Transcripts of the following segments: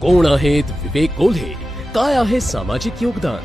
कोण आहेत विवेक कोल्हे काय आहे सामाजिक योगदान?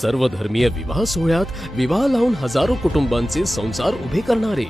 सर्वधर्मीय विवाह सोहळ्यात विवाह लावून हजारो कुटुंबांचे संसार उभे करणारे.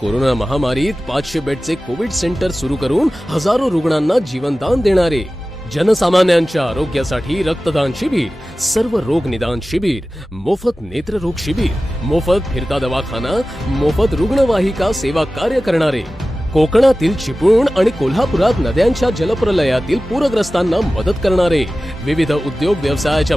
कोरोना महामारीत पाचशे बेडचे कोविड सेंटर सुरू करून हजारो रुग्णांना जीवनदान देणारे. जनसामान्यांच्या आरोग्यासाठी रक्तदान शिबिर सर्व रोग निदान शिबिर मोफत नेत्ररोग शिबिर मोफत फिरता दवाखाना मोफत रुग्णवाहिका सेवा कार्य करणारे. कोकणातील चिपळूण आणि कोल्हापुरात नद्यांच्या जलप्रलयातील पूरग्रस्तांना मदत करणारे. विविध उद्योग व्यवसायाच्या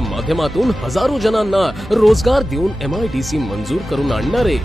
माध्यमातून हजारो जणांना रोजगार देऊन एम आय टी सी मंजूर करून आणणारे.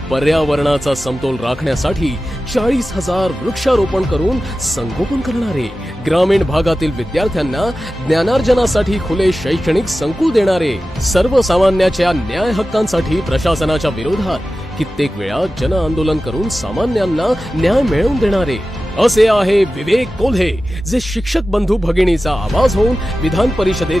पर्यावरणाचा समतोल राखण्यासाठी चाळीस हजार वृक्षारोपण करून संगोपन करणारे. ग्रामीण भागातील विद्यार्थ्यांना ज्ञानार्जनासाठी खुले शैक्षणिक संकुल देणारे. सर्वसामान्याच्या न्याय हक्कांसाठी प्रशासनाच्या विरोधात कित्येक वेळा जन आंदोलन करून सामान्यांना न्याय मिळवून देणारे. असे आहे विवेक कोल्हे जे शिक्षक बंधू भगिनीचा आवाज होऊन विधान परिषदेत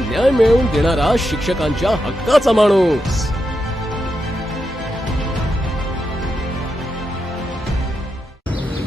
न्याय मिळवून देणारा शिक्षकांच्या हक्काचा माणूस.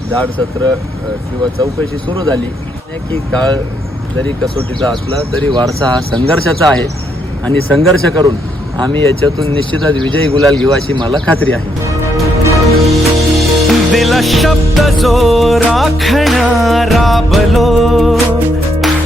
दाड सत्र किंवा चौकशी सुरू झाली. की काळ जरी कसोटीचा असला तरी वारसा हा संघर्षाचा आहे. आणि संघर्ष करून आम्ही याच्यातून निश्चितच विजयी गुलाल घेऊ अशी मला खात्री आहे. दिला शब्द जो राखणा राबलो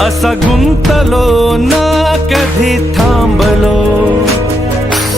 असा गुंतलो ना कधी थांबलो.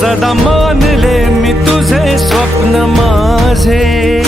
सदा मानले मी तुझे स्वप्न माझे.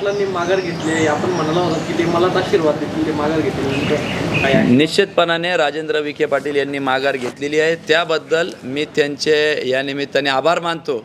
पाटलांनी माघार घेतली आपण म्हणाला होता की ते मलाच आशीर्वाद देतील ते माघार घेतले काय आहे. निश्चितपणाने राजेंद्र विखे पाटील यांनी माघार घेतलेली आहे. त्याबद्दल मी त्यांचे या निमित्ताने आभार मानतो.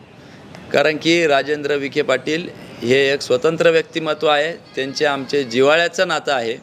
कारण की राजेंद्र विखे पाटील हे एक स्वतंत्र व्यक्तिमत्व आहे. त्यांचे आमचे जिव्हाळ्याचं नातं आहे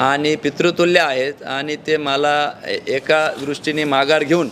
आणि पितृतुल्य आहेत आणि ते मला एका दृष्टीने माघार घेऊन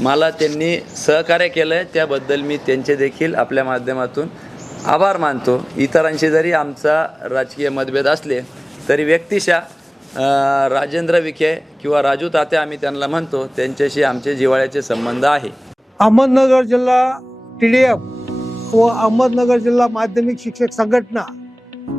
मला त्यांनी सहकार्य केलं आहे त्याबद्दल मी त्यांचे देखील आपल्या माध्यमातून आभार मानतो. इतरांशी जरी आमचा राजकीय मतभेद असले तरी व्यक्तिशा राजेंद्र विखे किंवा राजू तात्या आम्ही त्यांना म्हणतो त्यांच्याशी आमचे जिव्हाळ्याचे संबंध आहे. अहमदनगर जिल्हा टी डी एफ व अहमदनगर जिल्हा माध्यमिक शिक्षक संघटना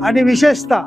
आणि विशेषतः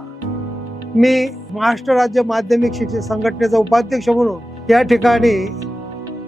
मी महाराष्ट्र राज्य माध्यमिक शिक्षक संघटनेचा उपाध्यक्ष म्हणून या ठिकाणी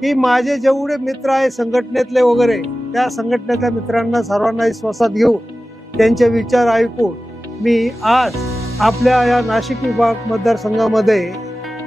की माझे जेवढे मित्र आहे संघटनेतले वगैरे त्या संघटनेतल्या मित्रांना सर्वांना विश्वासात घेऊन त्यांचे विचार ऐकून मी आज आपल्या या नाशिक विभाग मतदारसंघामध्ये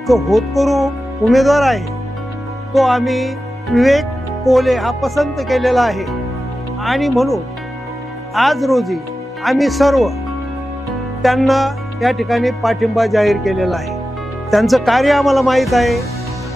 जो होतकरू उमेदवार आहे तो आम्ही विवेक कोले हा पसंत केलेला आहे. आणि म्हणून आज रोजी आम्ही सर्व त्यांना या ठिकाणी पाठिंबा जाहीर केलेला आहे. त्यांचं कार्य आम्हाला माहीत आहे.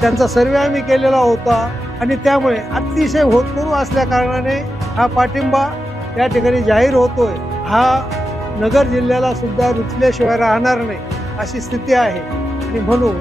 त्यांचा सर्वे आम्ही केलेला होता. आणि त्यामुळे अतिशय होतकरू असल्या कारणाने हा पाठिंबा या ठिकाणी जाहीर होतोय. हा नगर जिल्ह्याला सुद्धा रुचल्याशिवाय राहणार नाही अशी स्थिती आहे. आणि म्हणून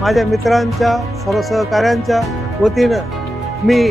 माझ्या मित्रांच्या सर्व सहकाऱ्यांच्या वतीनं मी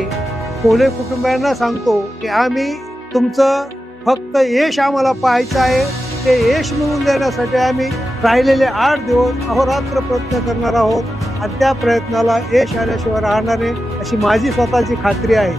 कोले कुटुंबियांना सांगतो की आम्ही तुमचं फक्त यश आम्हाला पाहायचं आहे. ते यश मिळवून देण्यासाठी आम्ही राहिलेले आठ दिवस अहोरात्र प्रयत्न करणार आहोत. आणि त्या प्रयत्नाला यश आल्याशिवाय राहणार नाही अशी माझी स्वतःची खात्री आहे.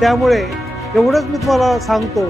त्यामुळे एवढंच मी तुम्हाला सांगतो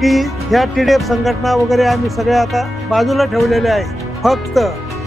की ह्या टी डी एफ संघटना वगैरे आम्ही सगळ्या आता बाजूला ठेवलेल्या आहे. फक्त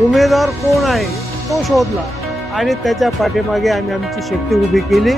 उमेदवार कोण आहे तो शोधला. आणि त्याच्या पाठीमागे आम्ही आमची शक्ती उभी केली.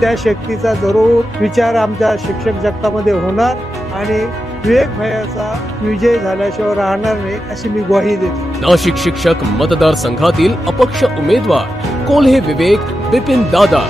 त्या शक्तीचा जरूर विचार आमच्या शिक्षक जगतामध्ये होणार आणि विवेक भयाचा विजय झाल्याशिवाय राहणार नाही अशी मी ग्वाही देते. नाशिक शिक्षक मतदारसंघातील अपक्ष उमेदवार कोल्हे विवेक बिपिन दादा.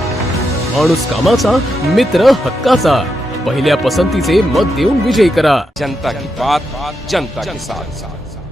माणूस कामाचा मित्र हक्काचा. पहिल्या पसंतीचे मत देऊन विजयी करा. जनता की बात जनता के साथ.